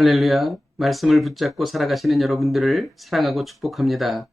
할렐루야. 말씀을 붙잡고 살아가시는 여러분들을 사랑하고 축복합니다.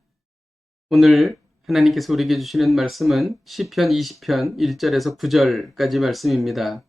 오늘 하나님께서 우리에게 주시는 말씀은 시편 20편 1절에서 9절까지 말씀입니다.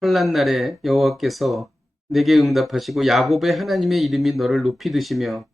환난 날에 여호와께서 내게 응답하시고 야곱의 하나님의 이름이 너를 높이 드시며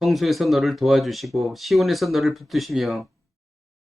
성소에서 너를 도와주시고 시온에서 너를 붙드시며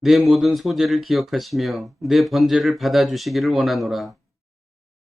내 모든 소재를 기억하시며 내 번제를 받아주시기를 원하노라.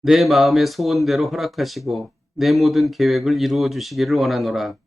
내 마음의 소원대로 허락하시고 내 모든 계획을 이루어 주시기를 원하노라.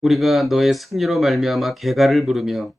우리가 너의 승리로 말미암아 개가를 부르며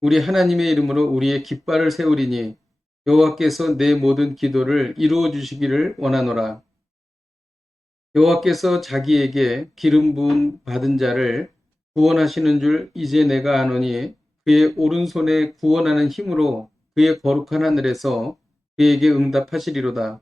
우리 하나님의 이름으로 우리의 깃발을 세우리니 여호와께서 내 모든 기도를 이루어 주시기를 원하노라. 여호와께서 자기에게 기름 부은 받은 자를 구원하시는 줄 이제 내가 아노니 그의 오른손에 구원하는 힘으로 그의 거룩한 하늘에서 그에게 응답하시리로다.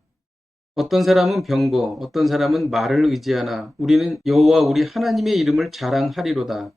어떤 사람은 병거, 어떤 사람은 말을 의지하나 우리는 여호와 우리 하나님의 이름을 자랑하리로다.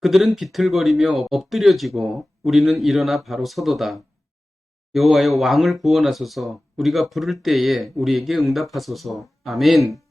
그들은 비틀거리며 엎드려지고 우리는 일어나 바로 서도다. 여호와여 왕을 구원하소서 우리가 부를 때에 우리에게 응답하소서. 아멘.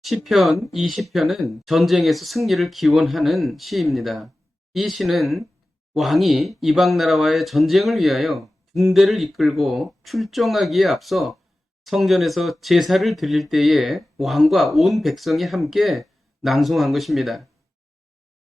시편 20편은 전쟁에서 승리를 기원하는 시입니다. 이 시는 왕이 이방 나라와의 전쟁을 위하여 군대를 이끌고 출정하기에 앞서 성전에서 제사를 드릴 때에 왕과 온 백성이 함께 낭송한 것입니다.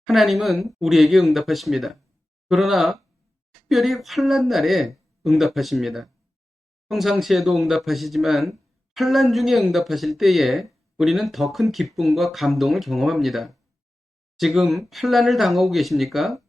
하나님은 우리에게 응답하십니다. 그러나 특별히 환란 날에 응답하십니다. 평상시에도 응답하시지만 환란 중에 응답하실 때에 우리는 더 큰 기쁨과 감동을 경험합니다. 지금 환란을 당하고 계십니까?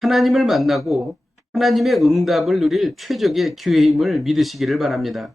하나님을 만나고 하나님의 응답을 누릴 최적의 기회임을 믿으시기를 바랍니다.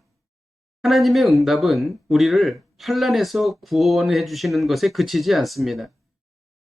하나님의 응답은 우리를 환란에서 구원해 주시는 것에 그치지 않습니다.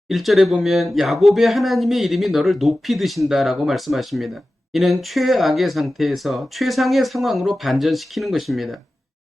1절에 보면 야곱의 하나님의 이름이 너를 높이 드신다라고 말씀하십니다. 이는 최악의 상태에서 최상의 상황으로 반전시키는 것입니다.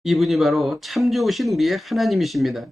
이분이 바로 참 좋으신 우리의 하나님이십니다.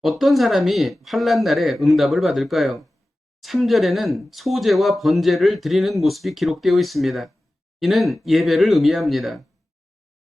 어떤 사람이 환란 날에 응답을 받을까요? 3절에는 소제와 번제를 드리는 모습이 기록되어 있습니다. 이는 예배를 의미합니다.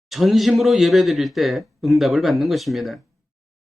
전심으로 예배 드릴 때 응답을 받는 것입니다.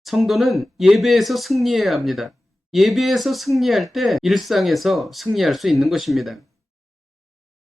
성도는 예배에서 승리해야 합니다. 예배에서 승리할 때 일상에서 승리할 수 있는 것입니다.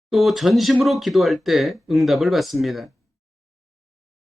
또 전심으로 기도할 때 응답을 받습니다.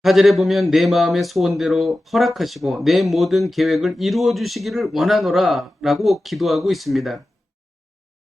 가절에 보면 내 마음의 소원대로 허락하시고 내 모든 계획을 이루어 주시기를 원하노라 라고 기도하고 있습니다.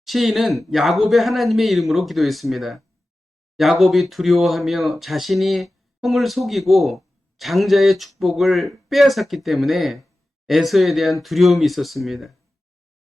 시인은 야곱의 하나님의 이름으로 기도했습니다. 야곱이 두려워하며 자신이 형을 속이고 장자의 축복을 빼앗았기 때문에 에서에 대한 두려움이 있었습니다.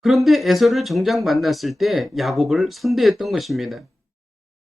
그런데 에서를 정작 만났을 때 야곱을 선대했던 것입니다.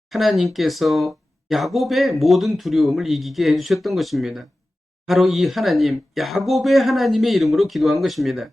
하나님께서 야곱의 모든 두려움을 이기게 해주셨던 것입니다. 바로 이 하나님, 야곱의 하나님의 이름으로 기도한 것입니다.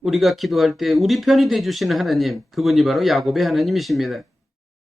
우리가 기도할 때 우리 편이 되주시는 하나님, 그분이 바로 야곱의 하나님이십니다.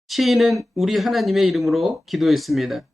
시인은 우리 하나님의 이름으로 기도했습니다.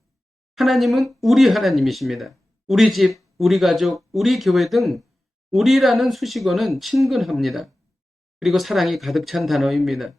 하나님은 우리 하나님이십니다. 우리 집, 우리 가족, 우리 교회 등 우리라는 수식어는 친근합니다. 그리고 사랑이 가득 찬 단어입니다.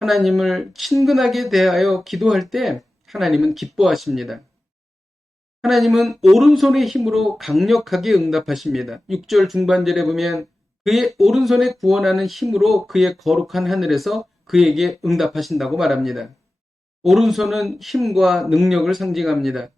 하나님을 친근하게 대하여 기도할 때 하나님은 기뻐하십니다. 하나님은 오른손의 힘으로 강력하게 응답하십니다. 6절 중반절에 보면 그의 오른손에 구원하는 힘으로 그의 거룩한 하늘에서 그에게 응답하신다고 말합니다. 오른손은 힘과 능력을 상징합니다.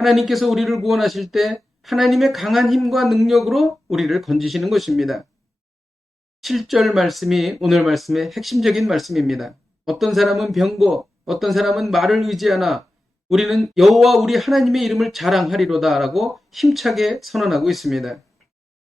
하나님께서 우리를 구원하실 때 하나님의 강한 힘과 능력으로 우리를 건지시는 것입니다. 7절 말씀이 오늘 말씀의 핵심적인 말씀입니다. 어떤 사람은 병고, 어떤 사람은 말을 의지하나 우리는 여호와 우리 하나님의 이름을 자랑하리로다라고 힘차게 선언하고 있습니다.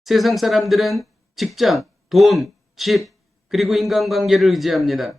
세상 사람들은 직장, 돈, 집, 그리고 인간관계를 의지합니다.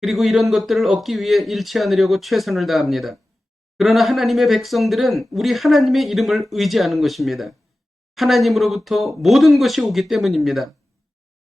그리고 이런 것들을 얻기 위해 않으려고 최선을 다합니다. 그러나 하나님의 백성들은 우리 하나님의 이름을 의지하는 것입니다. 하나님으로부터 모든 것이 오기 때문입니다.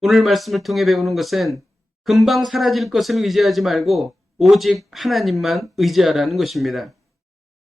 오늘 말씀을 통해 배우는 것은 금방 사라질 것을 의지하지 말고 오직 하나님만 의지하라는 것입니다.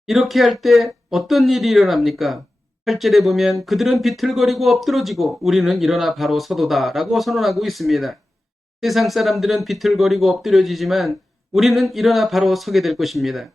이렇게 할 때 어떤 일이 일어납니까? 8절에 보면 그들은 비틀거리고 엎드러지고 우리는 일어나 바로 서도다 라고 선언하고 있습니다. 세상 사람들은 비틀거리고 엎드려지지만 우리는 일어나 바로 서게 될 것입니다.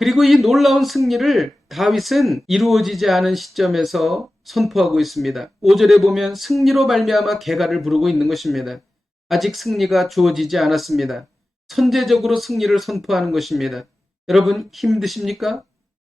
그리고 이 놀라운 승리를 다윗은 이루어지지 않은 시점에서 선포하고 있습니다. 5절에 보면 승리로 말미암아 개가를 부르고 있는 것입니다. 아직 승리가 주어지지 않았습니다. 선제적으로 승리를 선포하는 것입니다. 여러분 힘드십니까?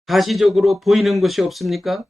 가시적으로 보이는 것이 없습니까?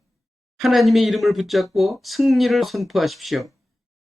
하나님의 이름을 붙잡고 승리를 선포하십시오.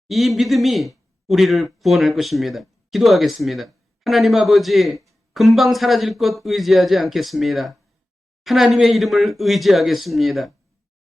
이 믿음이 우리를 구원할 것입니다. 기도하겠습니다. 하나님 아버지, 금방 사라질 것 의지하지 않겠습니다. 하나님의 이름을 의지하겠습니다.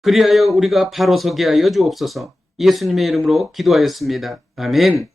그리하여 우리가 바로 서게 하여 주옵소서. 예수님의 이름으로 기도하였습니다. 아멘.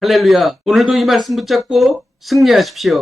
할렐루야. 오늘도 이 말씀 붙잡고 승리하십시오.